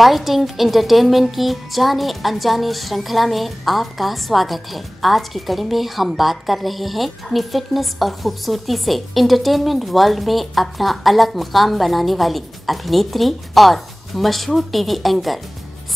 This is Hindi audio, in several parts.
व्हाइट इंक इंटरटेनमेंट की जाने अनजाने श्रृंखला में आपका स्वागत है। आज की कड़ी में हम बात कर रहे हैं अपनी फिटनेस और खूबसूरती से इंटरटेनमेंट वर्ल्ड में अपना अलग मुकाम बनाने वाली अभिनेत्री और मशहूर टीवी एंकर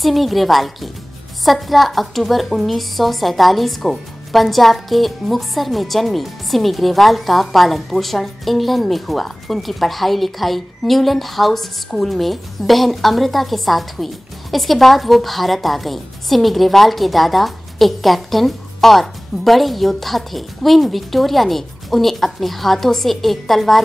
सिमी ग्रेवाल की। 17 अक्टूबर 1947 को पंजाब के मुक्सर में जन्मी सिमी ग्रेवाल का पालन पोषण इंग्लैंड में हुआ। उनकी पढ़ाई लिखाई न्यूलैंड हाउस स्कूल में बहन अमृता के साथ हुई। इसके बाद वो भारत आ गईं। सिमी ग्रेवाल के दादा एक कैप्टन और बड़े योद्धा थे। क्वीन विक्टोरिया ने उन्हें अपने हाथों से एक तलवार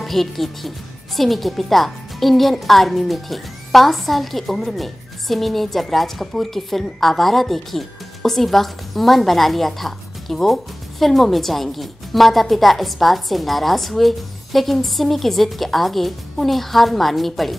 भेंट की थी। सिमी के पिता इंडियन आर्मी में थे। पाँच साल की उम्र में सिमी ने जब राज कपूर की फ़िल्म आवारा देखी, उसी वक्त मन बना लिया था। कि वो फ़िल्मों में जाएँगी। माता पिता इस बात से नाराज़ हुए, लेकिन सिमी की जिद के आगे उन्हें हार माननी पड़ी।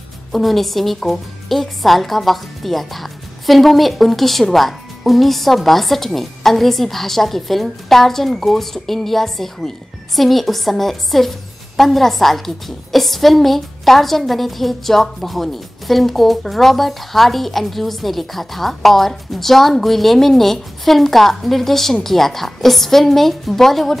उन्होंने सिमी को एक साल का वक्त दिया था। फ़िल्मों में उनकी शुरुआत उन्नीस सौ बासठ में अंग्रेज़ी भाषा की फ़िल्म टार्जन गोज टू इंडिया से हुई। सिमी उस समय सिर्फ़ पंद्रह साल की थी। इस फ़िल्म में टार्जन बने थे जॉक महोनी। फ़िल्म को रॉबर्ट हार्डी एंड्रयूज ने लिखा था और जॉन गुलेमिन ने फ़िल्म का निर्देशन किया था। इस फ़िल्म में बॉलीवुड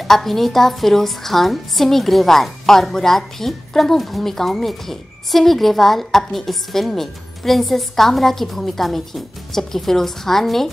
अभिनेता फिरोज खान, सिमी ग्रेवाल और मुराद भी प्रमुख भूमिकाओं में थे। सिमी ग्रेवाल अपनी इस फ़िल्म में प्रिंसेस कामरा की भूमिका में थी, जबकि फिरोज खान ने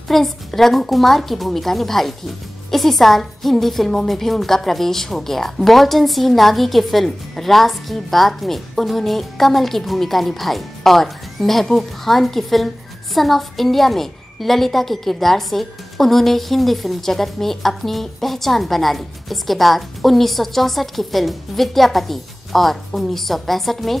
प्रिंस रघु कुमार की भूमिका निभाई थी। इसी साल हिंदी फ़िल्मों में भी उनका प्रवेश हो गया। बॉल्टन सी नागी की फ़िल्म रास की बात में उन्होंने कमल की भूमिका निभाई और महबूब खान की फ़िल्म सन ऑफ़ इंडिया में ललिता के किरदार से उन्होंने हिंदी फ़िल्म जगत में अपनी पहचान बना ली। इसके बाद 1964 की फ़िल्म विद्यापति और 1965 में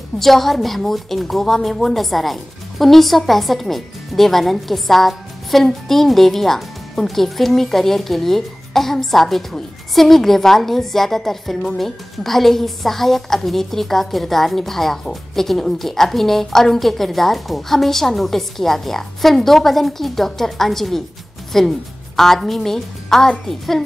जौहर महमूद इन गोवा में वो नज़र आई। 1965 में देवानंद के साथ फ़िल्म तीन देवियाँ उनके फिल्मी करियर के लिए अहम साबित हुई। सिमी ग्रेवाल ने ज़्यादातर फ़िल्मों में भले ही सहायक अभिनेत्री का किरदार निभाया हो, लेकिन उनके अभिनय और उनके किरदार को हमेशा नोटिस किया गया। फ़िल्म दो बदन की डॉक्टर अंजलि, फ़िल्म आदमी में आरती, फ़िल्म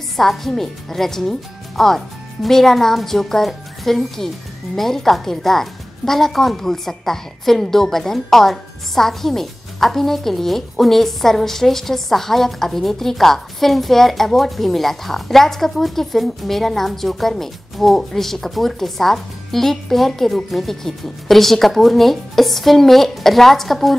साथी में रजनी और मेरा नाम जोकर, फ़िल्म की मैरी का किरदार भला कौन भूल सकता है? फ़िल्म दो बदन और साथी में अभिनय के लिए उन्हें सर्वश्रेष्ठ सहायक अभिनेत्री का फ़िल्म फेयर अवार्ड भी मिला था। राज कपूर की फ़िल्म मेरा नाम जोकर में, वो ऋषि कपूर के साथ लीड पेयर के रूप में दिखी थी। ऋषि कपूर ने इस फ़िल्म में राज कपूर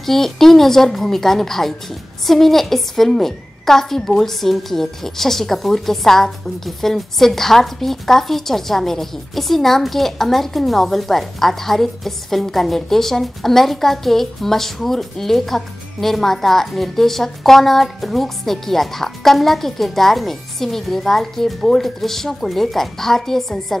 की टीनेजर भूमिका निभाई थी। सिमी ने इस फ़िल्म में काफ़ी बोल्ड सीन किए थे। शशि कपूर के साथ उनकी फ़िल्म सिद्धार्थ भी काफ़ी चर्चा में रही। इसी नाम के अमेरिकन नॉवल पर आधारित इस फ़िल्म का निर्देशन अमेरिका के मशहूर लेखक, निर्माता, निर्देशक कॉनार्ड रूक्स ने किया था। कमला के किरदार में सिमी ग्रेवाल के बोल्ड दृश्यों को लेकर भारतीय सेंसर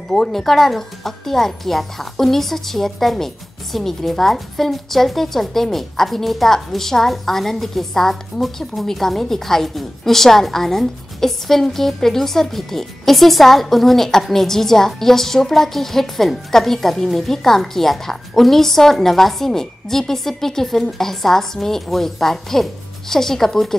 बोर्ड ने कड़ा रुख अख्तियार किया था। 1976 में सिमी ग्रेवाल फ़िल्म चलते चलते में अभिनेता विशाल आनंद के साथ मुख्य भूमिका में दिखाई दी। विशाल आनंद इस फ़िल्म के प्रोड्यूसर भी थे। इसी साल उन्होंने अपने जीजा यश चोपड़ा की हिट फ़िल्म कभी कभी में भी काम किया था। उन्नीस सौ नवासी में जीपी सिप्पी की फ़िल्म एहसास में वो एक बार फिर शशि कपूर के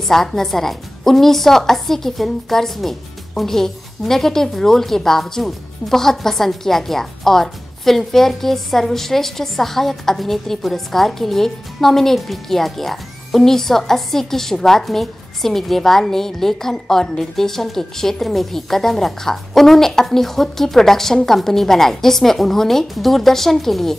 साथ नज़र आई। 1980 की फ़िल्म कर्ज में उन्हें नेगेटिव रोल के बावजूद बहुत पसंद किया गया और फ़िल्म फेयर के सर्वश्रेष्ठ सहायक अभिनेत्री पुरस्कार के लिए नॉमिनेट भी किया गया। 1980 की शुरुआत में सिमी ग्रेवाल ने लेखन और निर्देशन के क्षेत्र में भी कदम रखा। उन्होंने अपनी खुद की प्रोडक्शन कंपनी बनाई, जिसमें उन्होंने दूरदर्शन के लिए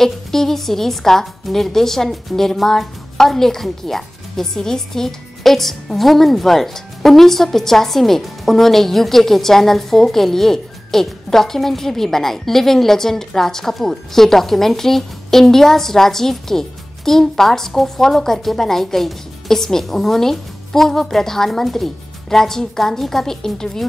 एक टीवी सीरीज़ का निर्देशन, निर्माण और लेखन किया। ये सीरीज़ थी इट्स वुमेन वर्ल्ड उन्नीस में उन्होंने यूके के चैनल फोर के लिए एक डॉक्यूमेंट्री भी बनाई। Living legend Raj Kapoor. ये डॉक्यूमेंट्री इंडिया राजीव के तीन पार्ट्स को फॉलो करके बनाई गई थी। इसमें उन्होंने पूर्व प्रधानमंत्री राजीव गांधी का भी इंटरव्यू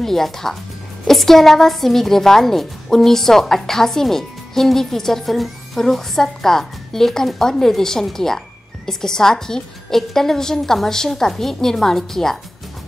लिया था। इसके अलावा सिमी ग्रेवाल ने 1988 में हिंदी फीचर फ़िल्म रुखसत का लेखन और निर्देशन किया। इसके साथ ही एक टेलीविज़न कमर्शियल का भी निर्माण किया।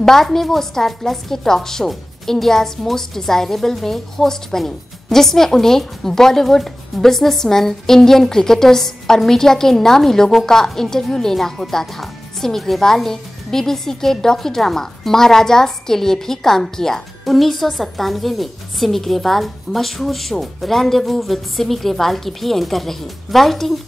बाद में वो स्टार प्लस के talk show India most desirable में होस्ट बनी, जिसमें उन्हें बॉलीवुड बिजनेसमैन इंडियन क्रिकेटर्स और मीडिया के नामी लोगों का इंटरव्यू लेना होता था। सिमी ग्रेवाल ने बीबीसी के डॉकी ड्रामा महाराजास के लिए भी काम किया। उन्नीस सौ सत्तानवे में सिमी ग्रेवाल मशहूर show rendezvous with Simi Grewal की भी एंकर रही। वाइटिंग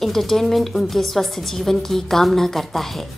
एंटरटेनमेंट उनके स्वस्थ जीवन की कामना करता है।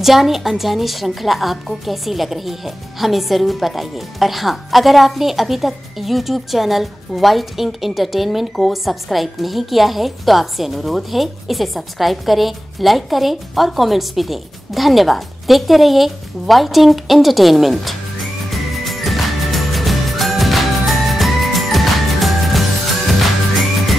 जाने अनजाने श्रृंखला आपको कैसी लग रही है, हमें ज़रूर बताइए। और हाँ अगर आपने अभी तक YouTube channel white ink entertainment को सब्सक्राइब नहीं किया है तो आपसे अनुरोध है, इसे सब्सक्राइब करें, लाइक करें और कमेंट्स भी दें। धन्यवाद। देखते रहिए व्हाइट इंक एंटरटेनमेंट